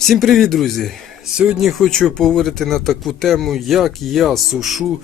Всім привіт, друзі! Сьогодні хочу поговорити на таку тему, як я сушу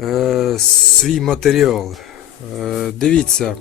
е, свій матеріал. Е, дивіться,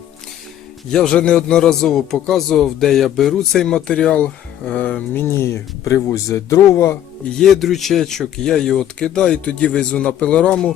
я вже неодноразово показував, де я беру цей матеріал. Е, мені привозять дрова, є дрючечок, я його відкидаю, тоді везу на пилораму.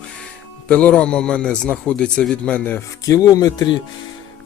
Пилорама в мене знаходиться від мене в кілометрі.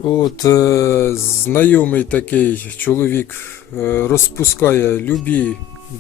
От е, знайомий такий чоловік е, розпускає любі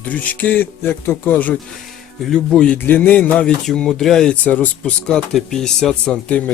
дрючки, як то кажуть, любої длини, навіть умудряється розпускати 50 см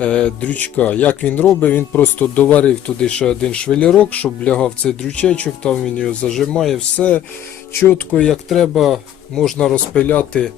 е, дрючка. Як він робить, він просто доварив туди ще один швелірок, щоб лягав цей дрючечок, там він його зажимає, все чітко, як треба, можна розпиляти.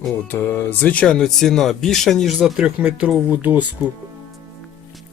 От, е, звичайно, ціна більша, ніж за трьохметрову доску.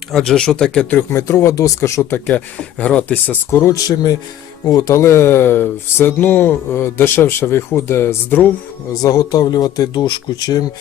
Адже що таке трьохметрова доска, що таке гратися з коротшими. От, але все одно е, дешевше виходить з дров заготавлювати дошку, чим,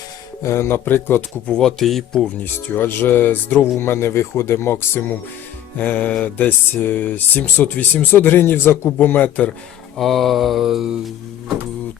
е, наприклад, купувати її повністю. Адже з дров у мене виходить максимум е, десь е, 700-800 гривень за кубометр. А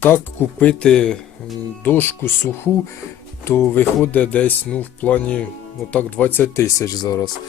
так купити дошку суху, то виходить десь ну, в плані ну, так, 20 тисяч зараз.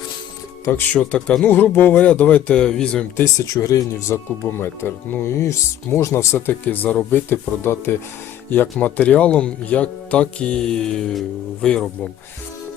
Так що така, ну, грубо говоря, давайте візьмемо 1000 гривень за кубометр. Ну і можна все-таки заробити, продати як матеріалом, як, так і виробом.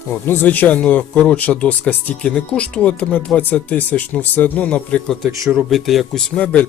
От, ну, звичайно, коротша доска стільки не коштуватиме 20 тисяч, ну все одно, наприклад, якщо робити якусь мебель,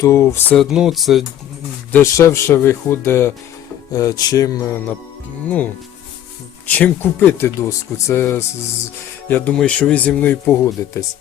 то все одно це дешевше виходить, е, чим, е, ну, чим купити доску. Це, я думаю, що ви зі мною погодитесь.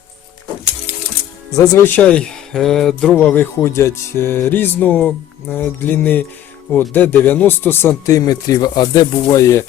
Зазвичай е, дрова виходять е, різного е, длини, от, де 90 см, а де буває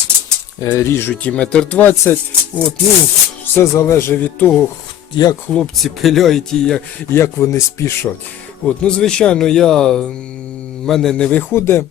ріжуть і метр 20 От, ну, Все залежить від того, як хлопці пиляють і як, як вони спішать. От, ну, звичайно, я, в мене не виходить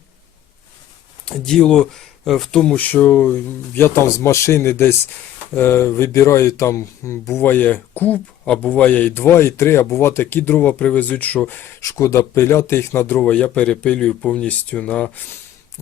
діло в тому, що я там з машини десь е, вибираю там, буває куб, а буває і два, і три, а буває такі дрова привезуть, що шкода пиляти їх на дрова, я перепилюю повністю на,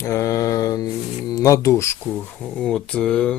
е, на дошку. От, е,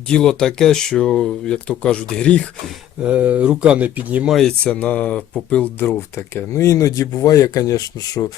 діло таке, що, як то кажуть, гріх, е, рука не піднімається на попил дров таке. Ну іноді буває, звісно, що е,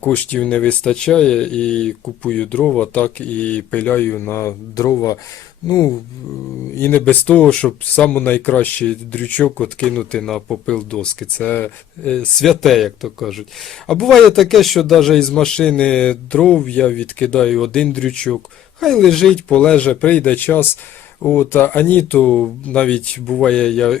коштів не вистачає і купую дрова, так і пиляю на дрова. Ну, е, і не без того, щоб саму найкращий дрючок откинути на попил доски. Це е, святе, як то кажуть. А буває таке, що навіть із машини дров я відкидаю один дрючок. Хай лежить, полеже, прийде час. От, а ні, то навіть буває, я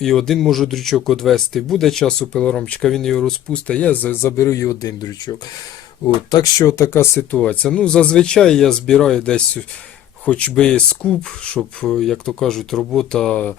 і один можу дрючок одвести. Буде час у пилорамчика, він його розпустить, я заберу і один дрючок. От, так що така ситуація. Ну, зазвичай я збираю десь хоч би скуп, щоб, як то кажуть, робота е,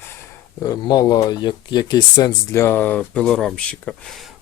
мала як, якийсь сенс для пилорамщика.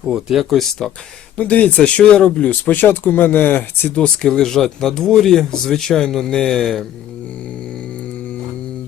От, якось так. Ну, дивіться, що я роблю. Спочатку в мене ці доски лежать на дворі, звичайно, не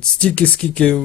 стільки, скільки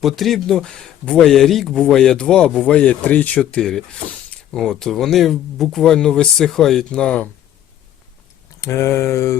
потрібно. Буває рік, буває два, буває три-чотири. От, вони буквально висихають на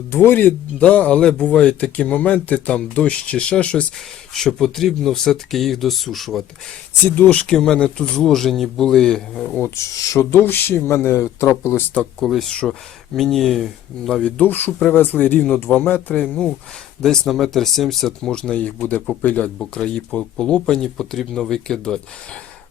дворі, да, але бувають такі моменти, там дощ чи ще щось, що потрібно все-таки їх досушувати. Ці дошки в мене тут зложені були е, от, що довші. В мене трапилось так колись, що мені навіть довшу привезли, рівно 2 метри. Ну, десь на метр 70 можна їх буде попиляти, бо краї полопані, потрібно викидати.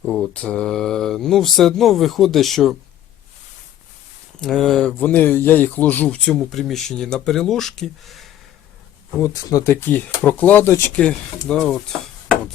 От, е, ну, все одно виходить, що е, вони, я їх ложу в цьому приміщенні на переложки. От на такі прокладочки. Да, от, от,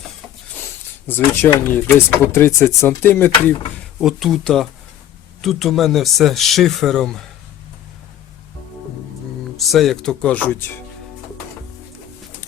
звичайні десь по 30 см. Отута. Тут у мене все шифером. Все, як то кажуть,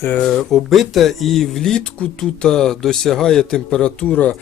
е, оббите і влітку тут досягає температура,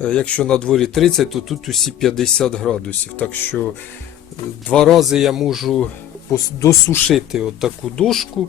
е, якщо на дворі 30, то тут усі 50 градусів. Так що е, два рази я можу досушити от таку дошку.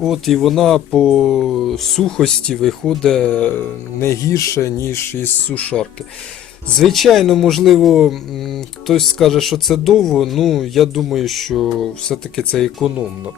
От, і вона по сухості виходить не гірше, ніж із сушарки. Звичайно, можливо, хтось скаже, що це довго, ну я думаю, що все-таки це економно.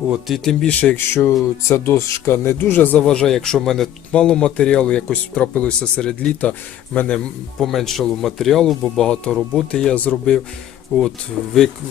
От, і тим більше, якщо ця дошка не дуже заважає, якщо в мене тут мало матеріалу, якось трапилося серед літа, в мене поменшало матеріалу, бо багато роботи я зробив. От,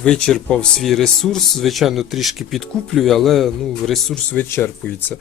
вичерпав свій ресурс, звичайно, трішки підкуплюю, але ну, ресурс вичерпується.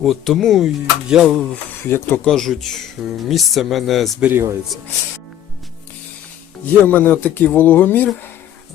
От, тому я, як то кажуть, місце в мене зберігається. Є в мене такий вологомір.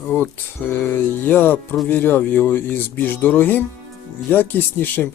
От, е, я провіряв його із більш дорогим, якіснішим.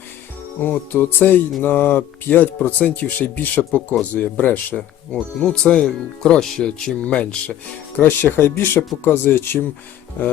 От, оцей на 5% ще більше показує, бреше. От, ну це краще, чим менше. Краще хай більше показує, чим, е,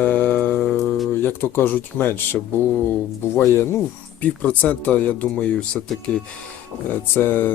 як то кажуть, менше. Бо буває, ну, півпроцента, я думаю, все-таки е, це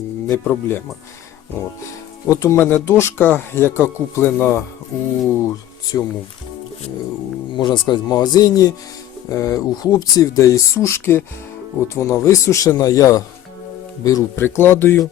не проблема. От. От у мене дошка, яка куплена у цьому, е, можна сказати, в магазині е, у хлопців, де і сушки. От вона висушена. Я беру, прикладую.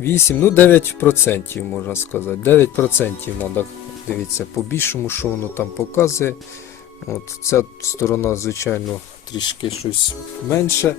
8, ну 9% можна сказати. 9% треба дивитися по-більшому, що воно там показує. От Ця сторона, звичайно, трішки щось менше.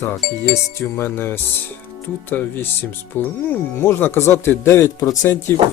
Так, є у мене ось тут 8,5. Ну, можна казати 9%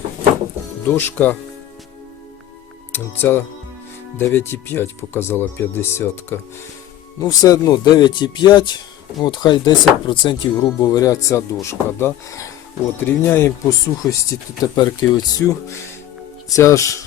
дошка. Ця 9,5 показала 50. -ка. Ну, все одно 9,5. От хай 10%, грубо говоря, ця дошка. Да? От, рівняємо по сухості тут тепер оцю. Ця ж.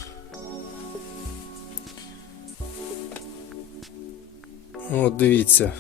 От, дивіться.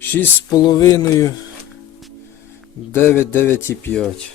6,5. 9, 9,5.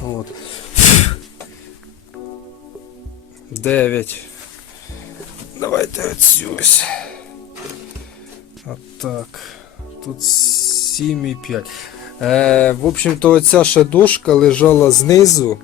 От. 9. Давайте оцю ось. Отак. Тут 7,5. Е, в общем-то, оця ще дошка лежала знизу.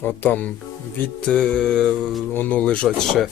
Отам від е, воно лежать ще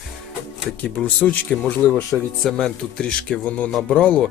такі брусочки. Можливо, ще від цементу трішки воно набрало.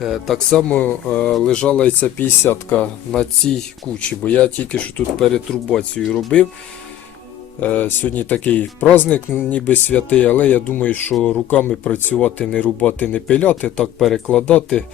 Е, Так само е, лежала і ця 50-ка на цій кучі, бо я тільки що тут перетрубацією робив. Е, Сьогодні такий праздник, ніби святий, але я думаю, що руками працювати, не рубати, не пиляти, так перекладати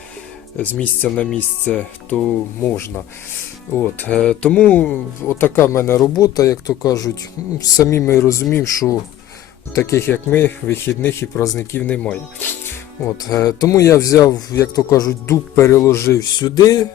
з місця на місце, то можна. От. е, Тому отака в мене робота, як то кажуть. Ну, Самі ми розуміємо, що таких як ми, вихідних і праздників немає. От, е, тому я взяв, як то кажуть, дуб переложив сюди,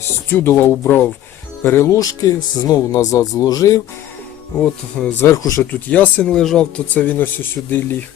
з убрав переложки, знову назад зложив. От, е, зверху ще тут ясен лежав, то це він ось сюди ліг.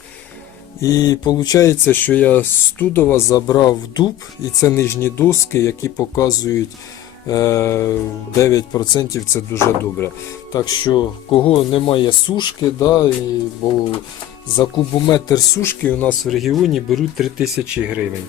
І виходить, що я з Тудова забрав дуб, і це нижні доски, які показують е, 9% це дуже добре. Так що, кого немає сушки, да, і, бо за кубометр сушки у нас в регіоні беруть 3000 гривень.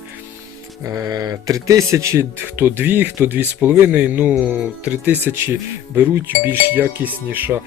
Е, 3000, хто 2, хто 2,5, ну 3000 беруть більш якісніша е,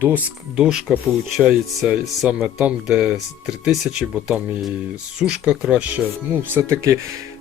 доск, дошка, виходить, саме там, де 3000, бо там і сушка краща. Ну, все-таки,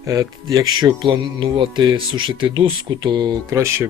е, якщо планувати сушити доску, то краще,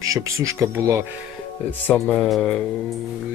щоб сушка була е, саме е,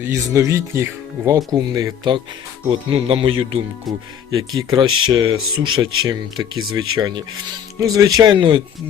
із новітніх, вакуумних, так, от, ну, на мою думку, які краще сушать, чим такі звичайні. Ну, звичайно, в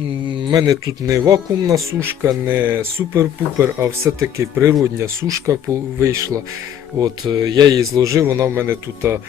мене тут не вакуумна сушка, не супер-пупер, а все-таки природня сушка вийшла. От, е, я її зложив, вона в мене тут е,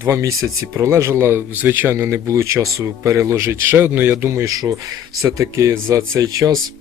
два місяці пролежала. Звичайно, не було часу переложити ще одну. Я думаю, що все-таки за цей час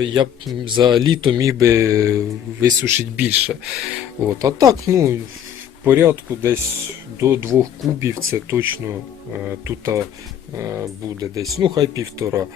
я б за літо міг би висушити більше. От, а так, ну, в порядку десь до двох кубів це точно е, тут е, буде десь, ну хай півтора.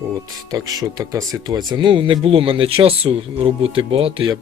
От, так що така ситуація. Ну, не було в мене часу, роботи багато, я б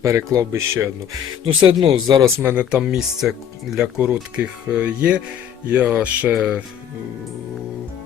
переклав би ще одну. Ну, все одно, зараз в мене там місце для коротких е, є. Я ще е,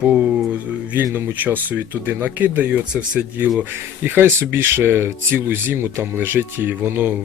по вільному часу і туди накидаю це все діло. І хай собі ще цілу зиму там лежить і воно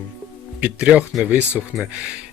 підтряхне, висохне,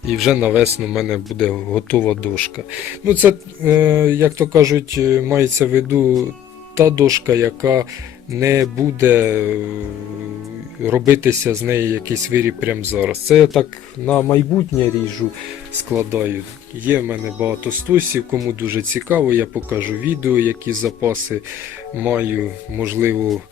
і вже на весну в мене буде готова дошка. Ну, це, е, як то кажуть, е, мається в виду та дошка, яка не буде е, робитися з неї якийсь виріб прямо зараз. Це я так на майбутнє ріжу, складаю. Є в мене багато стосів, кому дуже цікаво, я покажу відео, які запаси маю. Можливо,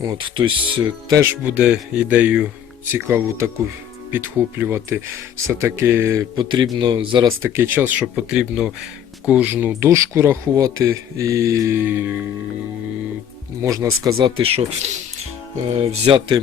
от хтось е, теж буде ідею цікаву таку підхоплювати. Все-таки потрібно зараз такий час, що потрібно кожну дошку рахувати, і е, можна сказати, що взяти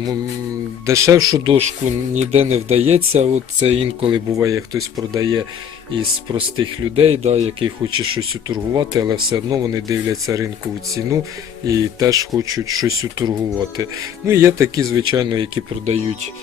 дешевшу дошку ніде не вдається. От це інколи буває, хтось продає із простих людей, да, який хоче щось уторгувати, але все одно вони дивляться ринкову ціну і теж хочуть щось уторгувати. Ну і є такі, звичайно, які продають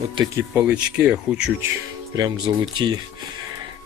от такі палички, а хочуть прям золоті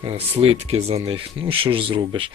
е, слитки за них. Ну що ж зробиш.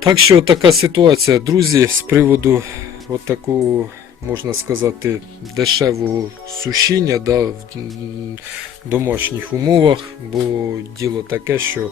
Так що така ситуація, друзі, з приводу от такого, можна сказати, дешевого сушіння да, в домашніх умовах, бо діло таке, що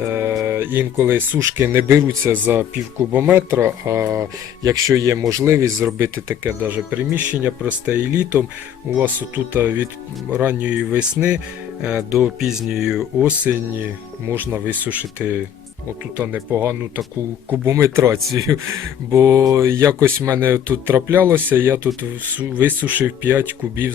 е, інколи сушки не беруться за пів кубометра, а якщо є можливість зробити таке даже приміщення просте і літом, у вас отут від ранньої весни е, до пізньої осені можна висушити отут непогану таку кубометрацію. Бо якось в мене тут траплялося, я тут висушив 5 кубів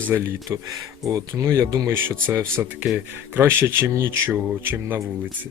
за літо. От, ну я думаю, що це все-таки краще, чим нічого, чим на вулиці.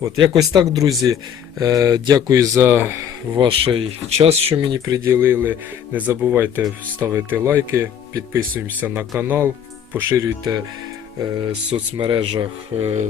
От, якось так, друзі. Е, дякую за ваш час, що мені приділили. Не забувайте ставити лайки, підписуємося на канал, поширюйте в соцмережах е,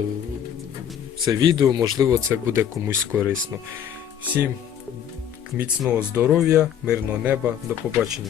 це відео, можливо, це буде комусь корисно. Всім міцного здоров'я, мирного неба, до побачення.